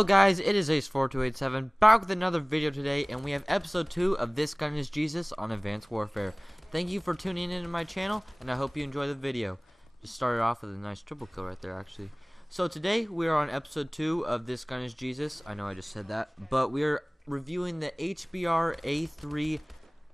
Hello guys, it is Ace4287 back with another video today and we have episode 2 of This Gun is Jesus on Advanced Warfare. Thank you for tuning in to my channel and I hope you enjoy the video. Just started off with a nice triple kill right there actually. So today we are on episode 2 of This Gun is Jesus. I know I just said that, but we are reviewing the HBR A3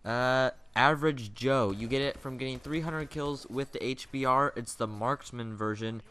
uh, Average Joe. You get it from getting 300 kills with the HBR. It's the marksman version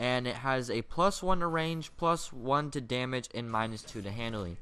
and it has a plus 1 to range, plus 1 to damage, and minus 2 to handling.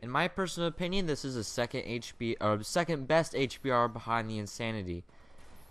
In my personal opinion, this is the second HB or second best HBR behind the Insanity.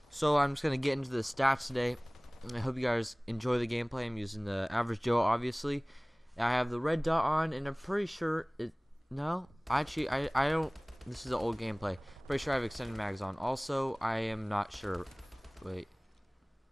So I'm just gonna get into the stats today. I hope you guys enjoy the gameplay. I'm using the average Joe, obviously. I have the red dot on, and I'm pretty sure it. No, actually, I I don't. This is the old gameplay. Pretty sure I have extended mags on. Also, I am not sure. Wait.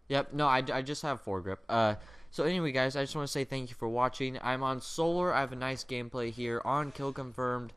Yep. No, I I just have foregrip. Uh. So anyway, guys, I just want to say thank you for watching. I'm on Solar. I have a nice gameplay here on Kill Confirmed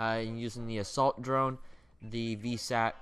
uh, using the Assault Drone, the VSAT,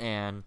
and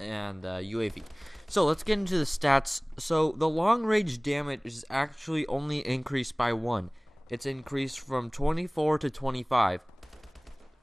and uh, UAV. So let's get into the stats. So the long range damage is actually only increased by one. It's increased from 24 to 25.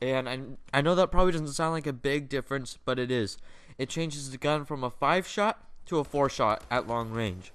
And I, I know that probably doesn't sound like a big difference, but it is. It changes the gun from a 5 shot to a 4 shot at long range.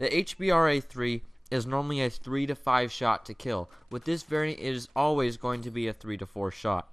The HBRA3 is normally a 3 to 5 shot to kill. With this variant, it is always going to be a 3 to 4 shot.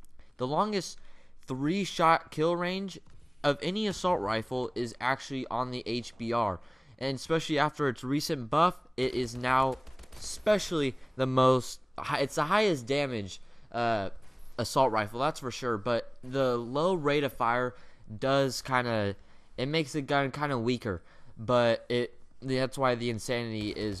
The longest 3 shot kill range of any assault rifle is actually on the HBR. And especially after its recent buff, it is now especially the most, it's the highest damage uh, assault rifle, that's for sure. But the low rate of fire does kind of, it makes the gun kind of weaker. But it that's why the Insanity is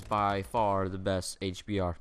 by far the best HBR.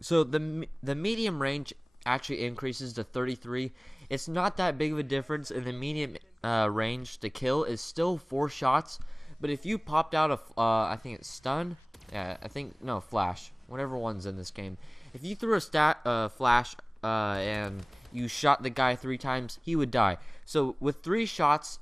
So the the medium range actually increases to 33. It's not that big of a difference in the medium uh, range to kill is still four shots. But if you popped out a, uh, I think it's stun, yeah, I think no flash, whatever one's in this game. If you threw a stat uh, flash uh, and you shot the guy three times, he would die. So with three shots,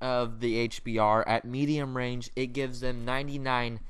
of the HBR at medium range, it gives them 99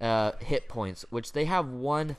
uh, hit points, which they have one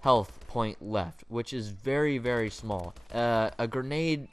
health point left, which is very, very small. Uh, a grenade,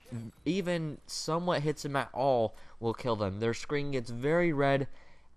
even somewhat hits them at all, will kill them. Their screen gets very red,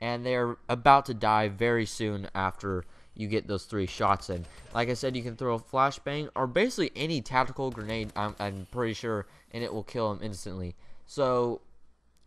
and they're about to die very soon after you get those three shots in. Like I said, you can throw a flashbang or basically any tactical grenade, I'm, I'm pretty sure, and it will kill them instantly. So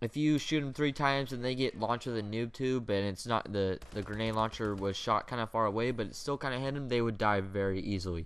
if you shoot them three times and they get launched with a noob tube and it's not the the grenade launcher was shot kind of far away but it still kind of hit them they would die very easily.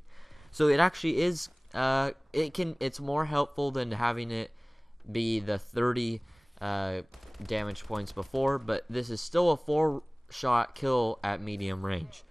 So it actually is uh it can it's more helpful than having it be the 30 uh damage points before but this is still a four shot kill at medium range.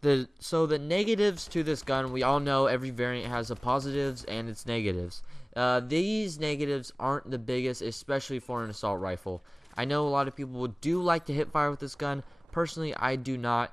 The so the negatives to this gun we all know every variant has the positives and its negatives uh, these negatives aren't the biggest, especially for an assault rifle. I know a lot of people do like to hip fire with this gun. Personally, I do not.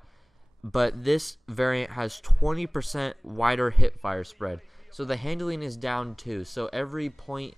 But this variant has 20% wider hip fire spread. So the handling is down too. So every point,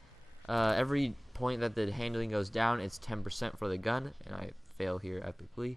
uh, every point that the handling goes down, it's 10% for the gun. And I fail here epically.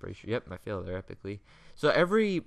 Pretty sure. Yep, I fail there epically. So every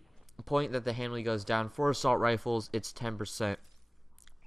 point that the handling goes down for assault rifles, it's 10%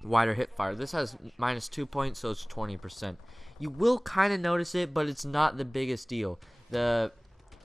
wider hip fire. This has minus 2 points, so it's 20%. You will kind of notice it, but it's not the biggest deal. The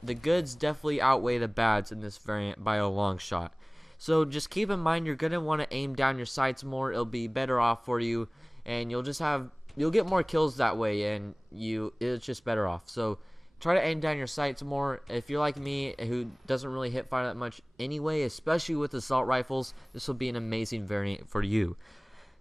the goods definitely outweigh the bads in this variant by a long shot. So just keep in mind you're going to want to aim down your sights more. It'll be better off for you and you'll just have you'll get more kills that way and you it's just better off. So try to aim down your sights more. If you're like me who doesn't really hip fire that much anyway, especially with assault rifles, this will be an amazing variant for you.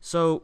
So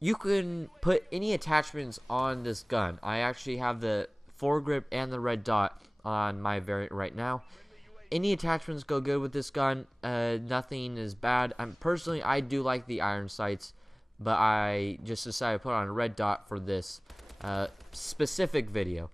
you can put any attachments on this gun. I actually have the foregrip and the red dot on my variant right now. Any attachments go good with this gun. Uh, nothing is bad. I'm personally I do like the iron sights, but I just decided to put on a red dot for this uh, specific video.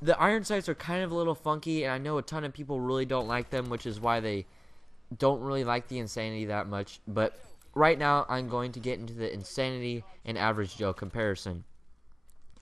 The iron sights are kind of a little funky, and I know a ton of people really don't like them, which is why they don't really like the Insanity that much. But right now I'm going to get into the Insanity and Average Joe comparison.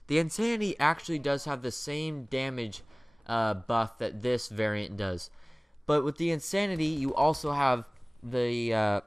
The Insanity actually does have the same damage uh, buff that this variant does. But with the Insanity, you also have the uh,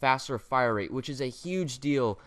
faster fire rate, which is a huge deal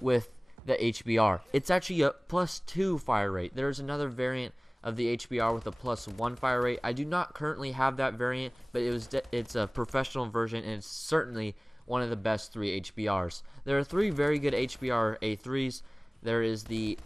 with the HBR. It's actually a plus 2 fire rate. There's another variant of the HBR with a plus 1 fire rate. I do not currently have that variant, but it was it's a professional version and it's certainly one of the best 3 HBRs. There are 3 very good HBR A3s. There is the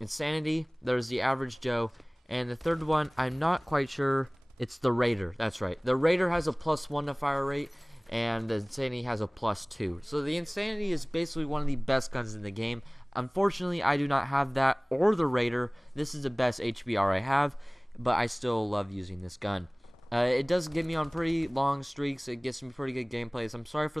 Insanity, there's the Average Joe, and the third one, I'm not quite sure. It's the Raider. That's right. The Raider has a plus 1 to fire rate, and the Insanity has a plus 2. So the Insanity is basically one of the best guns in the game. Unfortunately, I do not have that or the Raider. This is the best HBR I have, but I still love using this gun. Uh, it does get me on pretty long streaks. It gets me pretty good gameplays. I'm sorry for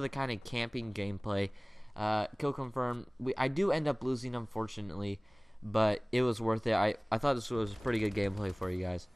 the kind of camping gameplay. Uh, kill confirm. We, I do end up losing, unfortunately, but it was worth it. I, I thought this was pretty good gameplay for you guys.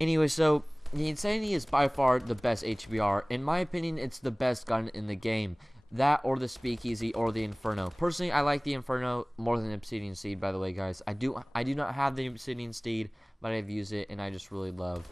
Anyway, so the Insanity is by far the best HBR. In my opinion, it's the best gun in the game. That or the Speakeasy or the Inferno. Personally, I like the Inferno more than Obsidian Steed, by the way, guys. I do I do not have the Obsidian Steed, but I've used it, and I just really love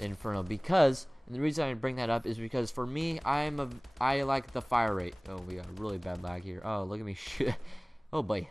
Inferno. Because, and the reason I bring that up is because for me, I'm a, I like the fire rate. Oh, we got really bad lag here. Oh, look at me oh, boy.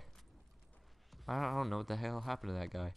I don't know what the hell happened to that guy.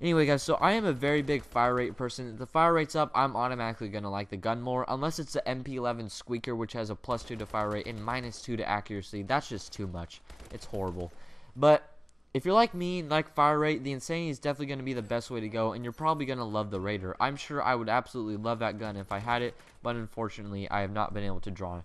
Anyway, guys, so I am a very big fire rate person. The fire rate's up, I'm automatically going to like the gun more. Unless it's the MP11 Squeaker, which has a plus 2 to fire rate and minus 2 to accuracy. That's just too much. It's horrible. But if you're like me, like fire rate, the Insanity is definitely going to be the best way to go, and you're probably going to love the Raider. I'm sure I would absolutely love that gun if I had it, but unfortunately, I have not been able to draw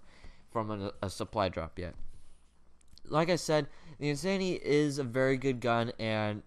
from a, a supply drop yet. Like I said, the Insanity is a very good gun, and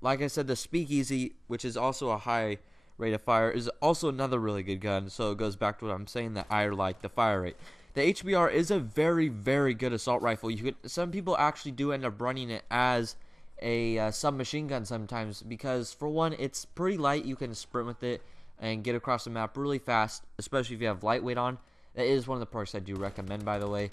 like I said, the Speakeasy, which is also a high rate of fire, is also another really good gun. So it goes back to what I'm saying that I like the fire rate. The HBR is a very, very good assault rifle. You could some people actually do end up running it as a uh, submachine gun sometimes because for one, it's pretty light. You can sprint with it and get across the map really fast, especially if you have lightweight on. That is one of the perks I do recommend, by the way.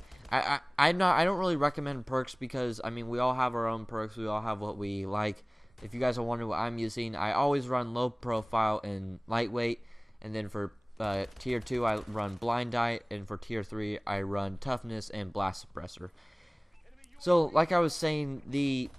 I, I I'm not I don't really recommend perks because I mean we all have our own perks. We all have what we like. If you guys are wondering what I'm using, I always run low profile and lightweight, and then for uh, tier 2 I run blind eye. and for tier 3 I run toughness and blast suppressor. So, like I was saying, the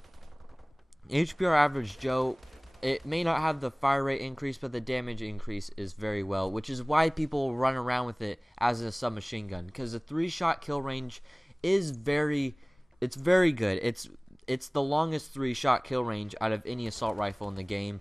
HBR average Joe, it may not have the fire rate increase, but the damage increase is very well, which is why people run around with it as a submachine gun, because the three-shot kill range is very, it's very good. It's it's the longest three shot kill range out of any assault rifle in the game.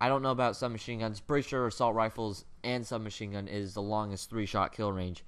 I don't know about submachine guns. Pretty sure assault rifles and submachine gun is the longest three shot kill range.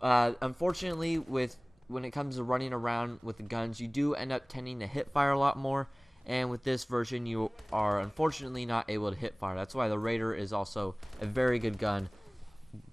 Uh, unfortunately, with when it comes to running around with the guns, you do end up tending to hip fire a lot more. And with this version, you are unfortunately not able to hip fire. That's why the Raider is also a very good gun.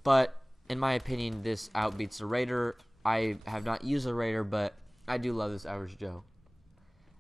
But in my opinion, this outbeats the Raider. I have not used the Raider, but I do love this Average Joe.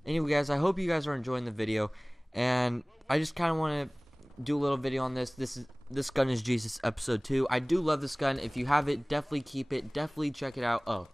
Anyway, guys, I hope you guys are enjoying the video, and I just kind of want to do a little video on this. This is this gun is Jesus episode 2. I do love this gun. If you have it, definitely keep it. Definitely check it out. Oh,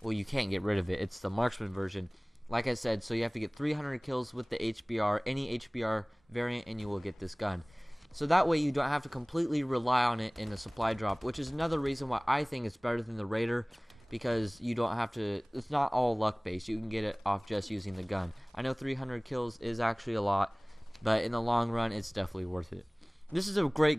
well, you can't get rid of it. It's the marksman version. Like I said, so you have to get 300 kills with the HBR, any HBR variant, and you will get this gun. So that way you don't have to completely rely on it in a supply drop, which is another reason why I think it's better than the Raider because you don't have to it's not all luck based you can get it off just using the gun. I know 300 kills is actually a lot but in the long run it's definitely worth it. This is a great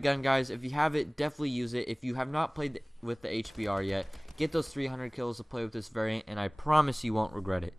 gun guys. If you have it definitely use it. If you have not played with the hbr yet get those 300 kills to play with this variant and i promise you won't regret it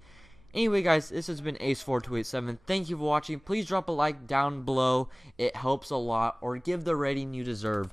Anyway, guys, this has been Ace4287. Thank you for watching. Please drop a like down below. It helps a lot. Or give the rating you deserve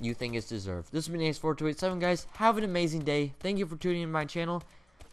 you think is deserved. This has been Ace4287, guys. Have an amazing day. Thank you for tuning in my channel.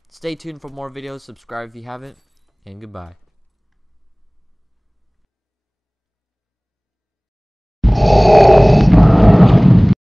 Stay tuned for more videos. Subscribe if you haven't. And goodbye.